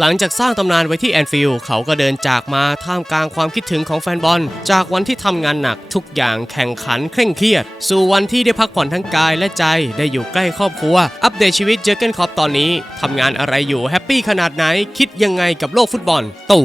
หลังจากสร้างตำนานไว้ที่แอนฟิลด์เขาก็เดินจากมาท่ามกลางความคิดถึงของแฟนบอล จากวันที่ทำงานหนักทุกอย่างแข่งขันเคร่งเครียด สู่วันที่ได้พักผ่อนทั้งกายและใจได้อยู่ใกล้ครอบครัว อัปเดตชีวิตเจอเกนคอปตอนนี้ทำงานอะไรอยู่แฮปปี้ขนาดไหน คิดยังไงกับโลกฟุตบอล ตั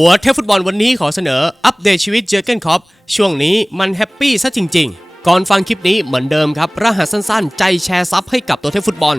วเทพฟุตบอลวันนี้ขอเสนอ อัปเดตชีวิตเจอเกนคอปช่วงนี้มันแฮปปี้ซะจริง ๆ ก่อนฟังคลิปนี้เหมือนเดิมครับรหัสสั้นๆ ใจแชร์ซับให้กับตัวเทพฟุตบอล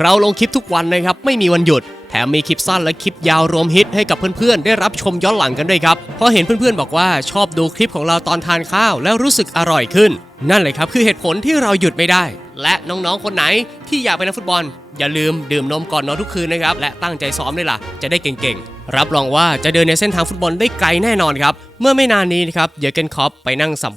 เราลงคลิปทุกวันนะครับไม่มีวันหยุด แถมมีคลิปสั้นและคลิปยาวรวมฮิตให้กับเพื่อนๆ ได้รับชมย้อนหลังกันด้วยครับ เพราะเห็นเพื่อนๆ บอกว่าชอบดูคลิปของเราตอนทานข้าวแล้วรู้สึกอร่อยขึ้น นั่นเลยครับคือเหตุผลที่เราหยุดไม่ได้ และน้องๆ คนไหนที่อยากเป็นนักฟุตบอล อย่าลืมดื่มนมก่อนนอนทุกคืนนะครับ และตั้งใจซ้อมด้วยล่ะ จะได้เก่งๆรับรองว่าจะเดินในเส้นทางฟุตบอลได้ไกลแน่นอนครับ เมื่อไม่นานนี้นะครับ เยอร์เกนคอปไปนั่งสัม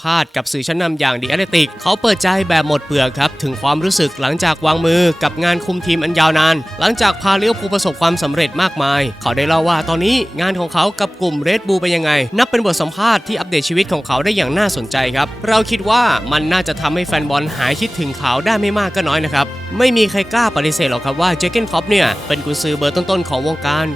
ภาษณ์กับสื่อชั้นนำอย่างดีแอตเลติก เขาเปิดใจแบบหมดเปลือกครับ ถึงความรู้สึกหลังจากวางมือกับงานคุมทีมอันยาวนาน หลังจากพาเลี้ยวภูประสบความสำเร็จมากมาย เขาได้เล่าว่าตอนนี้งานของเขากับกลุ่มเรดบูเป็นยังไง นับเป็นบทสัมภาษณ์ที่อัปเดตชีวิตของเขาได้อย่างน่าสนใจครับ เราคิดว่ามันน่าจะทำให้แฟนบอลหายคิดถึงเขาได้ไม่มากก็น้อยนะครับ ไม่มีใครกล้าปฏิเสธหรอกครับว่าเจเกนคอปเนี่ยเป็นกุญซือเบอร์ต้นๆของวงการ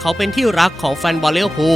เขาเป็นที่รักของแฟนบอลเลี้ยวภู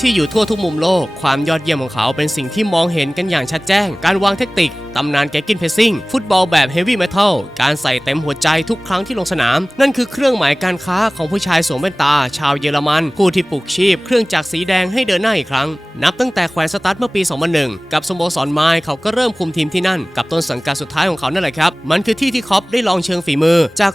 ที่อยู่ทั่วทุกมุมโลก ความยอดเยี่ยมของเขาเป็นสิ่งที่มองเห็นกันอย่างชัดแจ้ง การวางเทคนิค ตำนานแกกินเพสซิ่ง ฟุตบอลแบบเฮฟวี่เมทัล การใส่เต็มหัวใจทุกครั้งที่ลงสนาม นั่นคือเครื่องหมายการค้าของผู้ชายสวมแว่นตา ชาวเยอรมัน ผู้ที่ปลุกชีพ เครื่องจักรสีแดงให้เดินหน้าอีกครั้งนับตั้งแต่แควนสตัดเมื่อปี 2001 กับสโมสรไมล์เขาก็เริ่มคุมทีมที่นั่น กับต้นสังกัดสุดท้ายของเขานั่นแหละครับ มันคือที่ที่คอปได้ลองเชิงฝีมือ จาก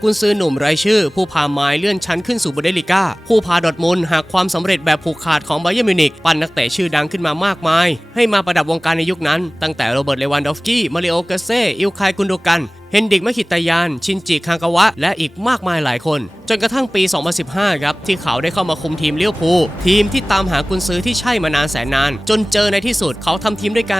กุนซือหนุ่มไรชื่อ ผู้พาไมล์เลื่อนชั้นขึ้นสู่บุนเดลิก้า ผู้พาดอทมุนหากความสำเร็จแบบผูกขาดของไบเยร์มิวนิกปั้นนักเตะชื่อดังขึ้นมามากมาย ให้มาประดับวงการในยุคนั้น ตั้งแต่โรเบิร์ตเลวันดอฟสกี้มาริโอเกเซ่อิลคายกุนโดกัน เฮนดิกมะขิตายาน ชินจิคางกาวะ และอีกมากมายหลายคน จนกระทั่งปี 2015 ครับ ที่เขาได้เข้ามาคุมทีมเลี้ยวภูทีมที่ตามหากุนซื้อที่ใช่มานานแสนนาน จนเจอในที่สุดเขาทำทีมด้วยกา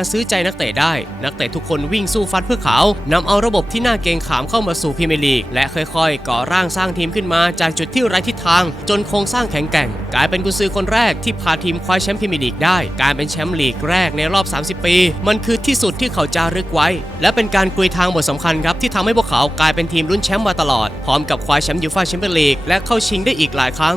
รซื้อใจนักเตะได้ นักเตะทุกคนวิ่งสู้ฟัดเพื่อเขานำเอาระบบที่น่าเกงขามเข้ามาสู่พรีเมียร์ลีกและค่อยๆ ก่อร่างสร้างทีมขึ้นมาจากจุดที่ไร้ทิศทาง จนโครงสร้างแข็งแกร่ง กลายเป็นกุนซือคนแรกที่พาทีมคว้าแชมป์พรีเมียร์ลีกได้การเป็นแชมป์ลีกแรกในรอบ 30 ปี มันคือที่สุดที่เขาจารึกไว้ และเป็นการกุยทางบทสำคัญครับที่ทำให้พวกเขากลายเป็นทีมลุ้นแชมป์มาตลอด พร้อมกับคว้าแชมป์ยูฟ่าแชมเปี้ยนลีกและเข้าชิงได้อีกหลายครั้ง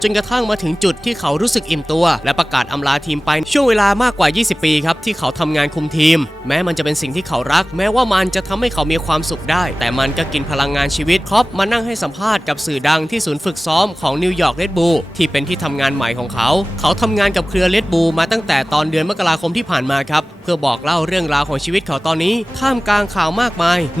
จนกระทั่งมาถึงจุดที่เขารู้สึกอิ่มตัว และประกาศอำลาทีมไปช่วงเวลามากกว่า 20 ปีครับที่เขาทำงานคุมทีม แม้มันจะเป็นสิ่งที่เขารัก แม้ว่ามันจะทำให้เขามีความสุขได้ แต่มันก็กินพลังงานชีวิตครอปมานั่งให้สัมภาษณ์กับสื่อดังที่ศูนย์ฝึกซ้อมของนิวยอร์กเรดบูลที่เป็นที่ทำงานใหม่ของเขา เขาทำงานกับเครือเรดบูลมาตั้งแต่ตอนเดือนมกราคมที่ผ่านมาครับเพื่อบอกเล่าเรื่องราวของชีวิตเขาตอนนี้ท่ามกลางข่าวมากมาย ห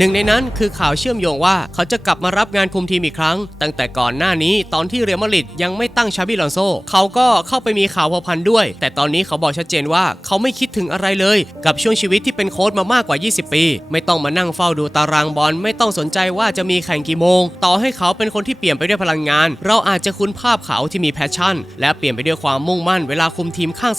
นึ่งในนั้นคือข่าวเชื่อมโยงว่าเขาจะกลับมารับงานคุมทีมอีกครั้ง ตั้งแต่ก่อนหน้านี้ตอนที่เรอัลมาดริดยังไม่ตั้งชาบิลอนโซเขาก็เข้าไปมีข่าวพัวพันด้วย แต่ตอนนี้เขาบอกชัดเจนว่าเขาไม่คิดถึงอะไรเลย กับช่วงชีวิตที่เป็นโค้ชมามากกว่า 20 ปี ไม่ต้องมานั่งเฝ้าดูตารางบอลไม่ต้องสนใจว่าจะมีแข่งกี่โมง ต่อให้เขาเป็นคนที่เปลี่ยนไปด้วยพลังงาน เราอาจจะคุ้นภาพเขาที่มีแพชชั่น และเปลี่ยนไปด้วยความมุ่งมั่นเวลาคุมทีมข้าง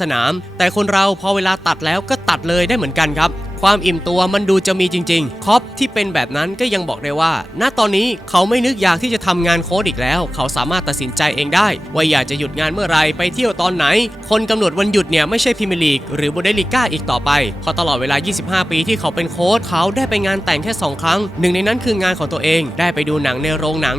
สนาม แต่คนเราพอเวลาตัดแล้วก็ตัดเลยได้เหมือนกันครับ ความอิ่มตัวมันดูจะมีจริงๆ คอปที่เป็นแบบนั้นก็ยังบอกได้ว่า ณ ตอนนี้เขาไม่นึกอยากที่จะทำงานโค้ดอีกแล้ว เขาสามารถตัดสินใจเองได้ ว่าอยากจะหยุดงานเมื่อไรไปเที่ยวตอนไหน คนกำหนดวันหยุดเนี่ยไม่ใช่พรีเมียร์ลีกหรือบุนเดสลิก้าอีกต่อไป เพราะตลอดเวลา 25 ปีที่เขาเป็นโค้ดเขาได้ไปงานแต่งแค่ 2 ครั้ง หนึ่งในนั้นคืองานของตัวเอง ได้ไปดูหนังในโรงหนัง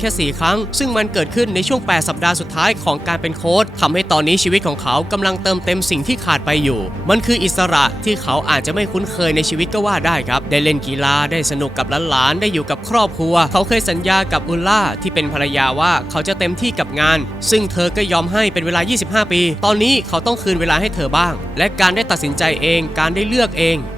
แค่ 4 ครั้ง ซึ่งมันเกิดขึ้นในช่วง 8 สัปดาห์สุดท้ายของการเป็นโค้ดทำให้ตอนนี้ชีวิตของเขากำลังเติมเต็มสิ่งที่ขาดไปอยู่ มันคืออิสระที่เขาอาจจะไม่คุ้นเคยในชีวิตก็ว่าได้ครับ ได้เล่นกีฬาได้สนุกกับหลานๆได้อยู่กับครอบครัว เขาเคยสัญญากับอุลล่าที่เป็นภรรยาว่าเขาจะเต็มที่กับงาน ซึ่งเธอก็ยอมให้เป็นเวลา 25 ปี ตอนนี้เขาต้องคืนเวลาให้เธอบ้าง และการได้ตัดสินใจเอง การได้เลือกเอง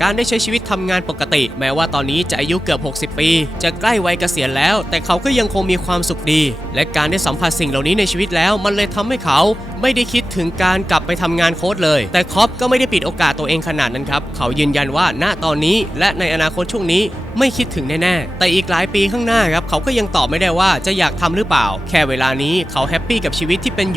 การได้ใช้ชีวิตทำงานปกติ แม้ว่าตอนนี้จะอายุเกือบ 60 ปี จะใกล้วัยเกษียณแล้ว แต่เขาก็ยังคงมีความสุขดี และการได้สัมผัสสิ่งเหล่านี้ในชีวิตแล้ว มันเลยทำให้เขา ไม่ได้คิดถึงการกลับไปทำงานโค้ดเลย แต่คอปก็ไม่ได้ปิดโอกาสตัวเองขนาดนั้นครับ เขายืนยันว่าณตอนนี้และในอนาคตช่วงนี้ ไม่คิดถึงแน่ๆ แต่อีกหลายปีข้างหน้าครับเขาก็ยังตอบไม่ได้ว่าจะอยากทำหรือเปล่า แค่เวลานี้เขาแฮปปี้กับชีวิตที่เป็นอ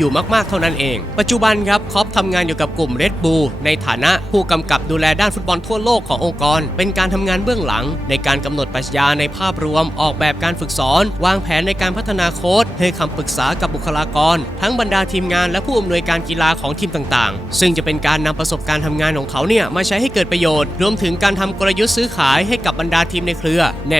ยู่มากๆเท่านั้นเอง ปัจจุบันครับคอปทำงานอยู่กับกลุ่ม Red Bull ในฐานะผู้กำกับดูแลด้านฟุตบอลทั่วโลกขององค์กร เป็นการทำงานเบื้องหลัง ในการกำหนดปรัชญาในภาพรวมออกแบบการฝึกสอน วางแผนในการพัฒนาโค้ดให้คำปรึกษากับบุคลากร ทั้งบรรดาทีมงานและผู้อำนวยการกีฬาของทีมต่างๆ ซึ่งจะเป็นการนำประสบการณ์ทำงานของเขาเนี่ยมาใช้ให้เกิดประโยชน์ รวมถึงการทำกลยุทธ์ซื้อขายให้กับบรรดาทีมในเครือ แน่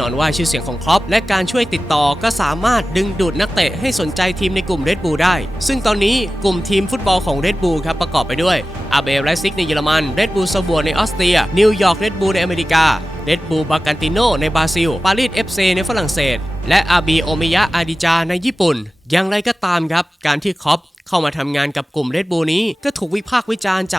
นอนว่าชื่อเสียงของครอปและการช่วยติดต่อก็สามารถดึงดูดนักเตะให้สนใจทีมในกลุ่ม Red Bull ได้ ซึ่งตอนนี้กลุ่มทีมฟุตบอลของ Red Bull ครับประกอบไปด้วยอาเบไรซิกในเยอรมัน Red Bull ซบัวในออสเตรีย นิวยอร์ก Red Bull ในอเมริกา Red Bull บากันติโนในบราซิล ปารีสเอฟเซในฝรั่งเศส และอาบีโอเมยะอาดิจาในญี่ปุ่น อย่างไรก็ตามครับ การที่ครอปเข้ามาทำงานกับกลุ่ม Red Bull นี้ก็ถูกวิพากษ์วิจารณ์จา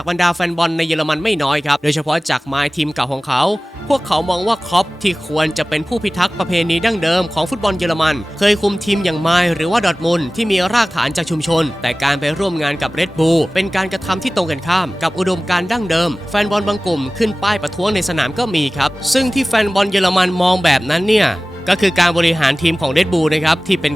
กบรรดาแฟนบอลในเยอรมันไม่น้อยครับ โดยเฉพาะจากมายทีมเก่าของเขา พวกเขามองว่าครอปที่ควรจะเป็นผู้พิทักษ์ประเพณีดั้งเดิมของฟุตบอลเยอรมัน เคยคุมทีมอย่างมายหรือว่าดอทมุนที่มีรากฐานจากชุมชน แต่การไปร่วมงานกับ Red Bull เป็นการกระทำที่ตรงกันข้าม กับอุดมการณ์ดั้งเดิม แฟนบอลบางกลุ่มขึ้นป้ายประท้วงในสนามก็มีครับซึ่งที่แฟนบอลเยอรมันมองแบบนั้นเนี่ย ก็คือการบริหารทีมของ Red Bull นะครับที่เป็น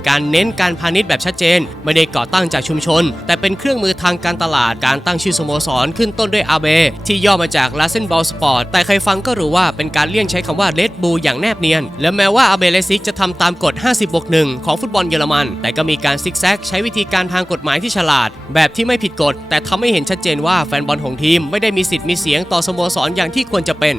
การเน้นการพาณิชย์แบบชัดเจน ไม่ได้ก่อตั้งจากชุมชน แต่เป็นเครื่องมือทางการตลาดการตั้งชื่อสโมสรขึ้นต้นด้วยอาเบที่ย่อมาจาก l a s s e n b a l l Sport แต่ใครฟังก็รู้ว่าเป็นการเลี่ยงใช้คำว่า Red Bull อย่างแนบเนียน และแม้ว่าอาเบเลซิกจะทำตามกฎ 50บวก1ของฟุตบอลเยอรมัน แต่ก็มีการซิกแซกใช้วิธีการทางกฎหมายที่ฉลาด แบบที่ไม่ผิดกฎ แต่ทำให้เห็นชัดเจนว่าแฟนบอลของทีมไม่ได้มีสิทธิ์มีเสียงต่อสโมสรอย่างที่ควรจะเป็น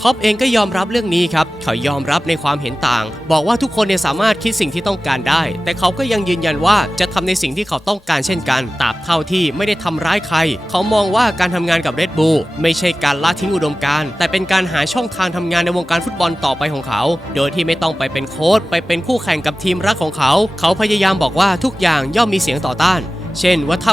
คอปเองก็ยอมรับเรื่องนี้ครับเขายอมรับในความเห็นต่างบอกว่าทุกคนเนี่ยสามารถคิดสิ่งที่ต้องการได้ แต่เขาก็ยังยืนยันว่าจะทำในสิ่งที่เขาต้องการเช่นกันตราบเท่าที่ไม่ได้ทำร้ายใคร เขามองว่าการทำงานกับ Red Bull ไม่ใช่การละทิ้งอุดมการณ์แต่เป็นการหาช่องทางทำงานในวงการฟุตบอลต่อไปของเขา โดยที่ไม่ต้องไปเป็นโค้ชไปเป็นคู่แข่งกับทีมรักของเขา เขาพยายามบอกว่าทุกอย่างย่อมมีเสียงต่อต้าน เช่นว่าถ้า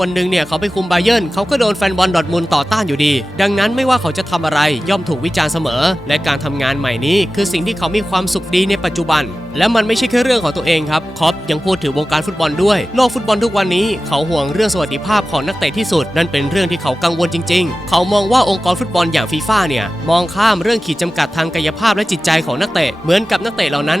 วันหนึ่งเนี่ยเขาไปคุมไบเยิร์นเขาก็โดนแฟนบอลดอร์ทมุนด์ต่อต้านอยู่ดี ดังนั้นไม่ว่าเขาจะทำอะไรย่อมถูกวิจารณ์เสมอ และการทำงานใหม่นี้ คือสิ่งที่เขามีความสุขดีในปัจจุบัน และมันไม่ใช่แค่เรื่องของตัวเองครับคอปยังพูดถึงวงการฟุตบอลด้วยโลกฟุตบอลทุกวันนี้ เขาห่วงเรื่องสวัสดิภาพของนักเตะที่สุด นั่นเป็นเรื่องที่เขากังวลจริง ๆ เขามองว่าองค์กรฟุตบอลอย่างฟีฟ่าเนี่ยมองข้ามเรื่องขีดจำกัดทางกายภาพและจิตใจของนักเตะเหมือนกับนักเตะเหล่านั้น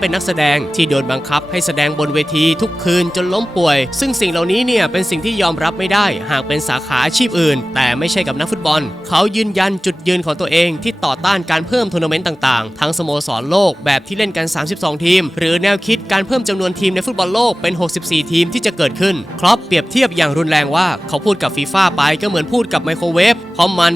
เป็นนักแสดงที่โดนบังคับให้แสดงบนเวทีทุกคืนจนล้มป่วย ซึ่งสิ่งเหล่านี้เนี่ยเป็นสิ่งที่ยอมรับไม่ได้หากเป็นสาขาอาชีพอื่น แต่ไม่ใช่กับนักฟุตบอล เขายืนยันจุดยืนของตัวเองที่ต่อต้านการเพิ่มทัวร์นาเมนต์ต่างๆ ทั้งสโมสรโลกแบบที่เล่นกัน 32 ทีม หรือแนวคิดการเพิ่มจำนวนทีมในฟุตบอลโลกเป็น 64 ทีมที่จะเกิดขึ้นครอปเปรียบเทียบอย่างรุนแรงว่าเขาพูดกับฟีฟ่าไปก็เหมือนพูดกับไมโครเวฟเพราะมัน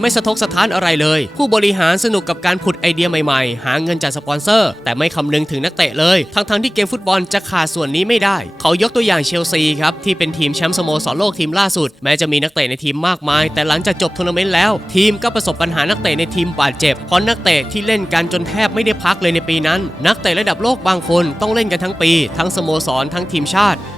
ไม่สะทกสะท้านอะไรเลย ผู้บริหารสนุกกับการผุดไอเดียใหม่ๆ หาเงินจากสปอนเซอร์ แต่ไม่คำนึงถึงนักเตะเลย ทั้งๆที่เกมฟุตบอลจะขาดส่วนนี้ไม่ได้ เขายกตัวอย่างเชลซีครับที่เป็นทีมแชมป์สโมสสรโลกทีมล่าสุด แม้จะมีนักเตะในทีมมากมาย แต่หลังจากจบทัวร์นาเมนต์แล้ว ทีมก็ประสบปัญหานักเตะในทีมบาดเจ็บเพราะนักเตะที่เล่นกันจนแทบไม่ได้พักเลยในปีนั้น นักเตะระดับโลกบางคนต้องเล่นกันทั้งปี ทั้งสโมสรทั้งทีมชาติ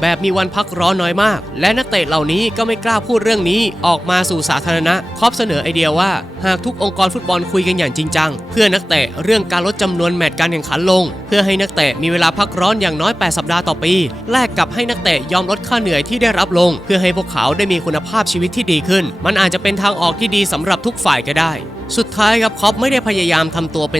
แบบมีวันพักร้อนน้อยมาก และนักเตะเหล่านี้ก็ไม่กล้าพูดเรื่องนี้ออกมาสู่สาธารณะครอปเสนอไอเดียว่า หากทุกองค์กรฟุตบอลคุยกันอย่างจริงจัง เพื่อนักเตะเรื่องการลดจำนวนแมตช์การแข่งขันลง เพื่อให้นักเตะมีเวลาพักร้อนอย่างน้อย 8 สัปดาห์ต่อปี แลกกับให้นักเตะยอมลดค่าเหนื่อยที่ได้รับลง เพื่อให้พวกเขาได้มีคุณภาพชีวิตที่ดีขึ้น มันอาจจะเป็นทางออกที่ดีสำหรับทุกฝ่ายก็ได้สุด ท้ายครับครอปไม่ได้พยายามทำตัวเป็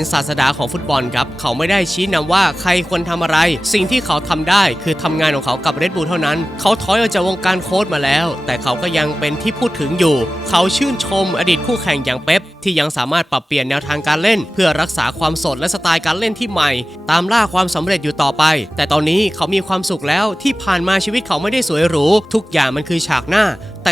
นศาสดาของฟุตบอลครับ เขาไม่ได้ชี้นำว่าใครควรทำอะไร สิ่งที่เขาทำได้คือทำงานของเขากับเรดบูลเท่านั้น เขาถอยออกจากวงการโค้ชมาแล้ว แต่เขาก็ยังเป็นที่พูดถึงอยู่ เขาชื่นชมอดีตคู่แข่งอย่างเป๊ปที่ยังสามารถปรับเปลี่ยนแนวทางการเล่น เพื่อรักษาความสดและสไตล์การเล่นที่ใหม่ ตามล่าความสำเร็จอยู่ต่อไป แต่ตอนนี้เขามีความสุขแล้วที่ผ่านมาชีวิตเขาไม่ได้สวยหรูทุกอย่างมันคือฉากหน้า แต่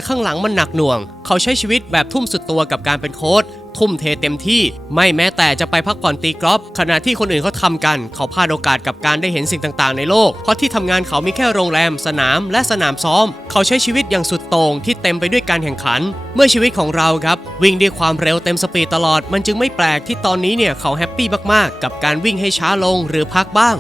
ข้างหลังมันหนักหน่วง เขาใช้ชีวิตแบบทุ่มสุดตัวกับการเป็นโค้ชทุ่มเทเต็มที่ ไม่แม้แต่จะไปพักผ่อนตีกอล์ฟขณะที่คนอื่นเขาทำกัน เขาพลาดโอกาสกับการได้เห็นสิ่งต่างๆ ในโลก เพราะที่ทำงานเขามีแค่โรงแรม สนามและสนามซ้อม เขาใช้ชีวิตอย่างสุดโต่งที่เต็มไปด้วยการแข่งขัน เมื่อชีวิตของเราครับวิ่งด้วยความเร็วเต็มสปีดตลอด มันจึงไม่แปลกที่ตอนนี้เนี่ยเขาแฮปปี้มากๆ กับการวิ่งให้ช้าลงหรือพักบ้าง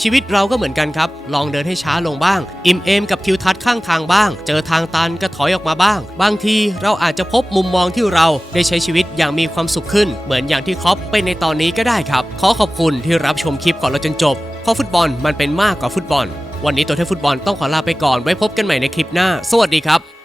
ชีวิตเราก็เหมือนกันครับ ลองเดินให้ช้าลงบ้าง อิ่มเอมกับทิวทัศน์ข้างทางบ้าง เจอทางตันก็ถอยออกมาบ้าง บางทีเราอาจจะพบมุมมองที่เราได้ใช้ชีวิตอย่างมีความสุขขึ้นเหมือนอย่างที่ครอปเป็นในตอนนี้ก็ได้ครับ ขอขอบคุณที่รับชมคลิปก่อนเราจนจบ เพราะฟุตบอลมันเป็นมากกว่าฟุตบอล วันนี้ตัวเทพฟุตบอลต้องขอลาไปก่อนไว้พบกันใหม่ในคลิปหน้า สวัสดีครับ